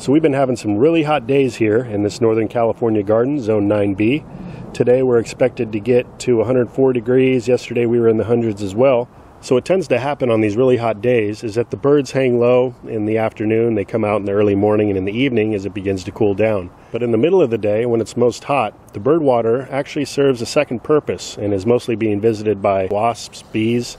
So we've been having some really hot days here in this Northern California garden, Zone 9B. Today we're expected to get to 104 degrees. Yesterday we were in the hundreds as well. So what tends to happen on these really hot days is that the birds hang low in the afternoon, they come out in the early morning and in the evening as it begins to cool down. But in the middle of the day, when it's most hot, the bird water actually serves a second purpose and is mostly being visited by wasps, bees,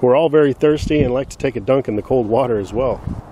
who are all very thirsty and like to take a dunk in the cold water as well.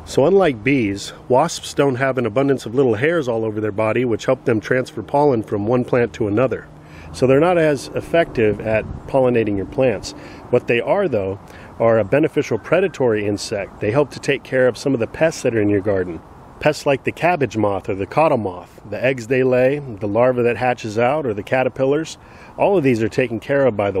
So unlike bees, wasps don't have an abundance of little hairs all over their body which help them transfer pollen from one plant to another. So they're not as effective at pollinating your plants. What they are though are a beneficial predatory insect. They help to take care of some of the pests that are in your garden. Pests like the cabbage moth or the codling moth, the eggs they lay, the larva that hatches out, or the caterpillars, all of these are taken care of by the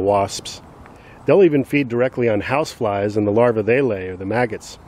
wasps. They'll even feed directly on houseflies and the larvae they lay, or the maggots.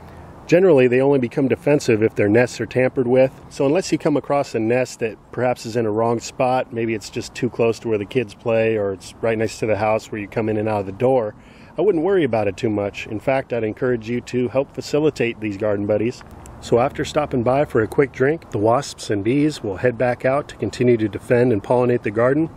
Generally, they only become defensive if their nests are tampered with. So unless you come across a nest that perhaps is in a wrong spot, maybe it's just too close to where the kids play or it's right next to the house where you come in and out of the door, I wouldn't worry about it too much. In fact, I'd encourage you to help facilitate these garden buddies. So after stopping by for a quick drink, the wasps and bees will head back out to continue to defend and pollinate the garden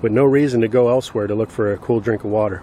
with no reason to go elsewhere to look for a cool drink of water.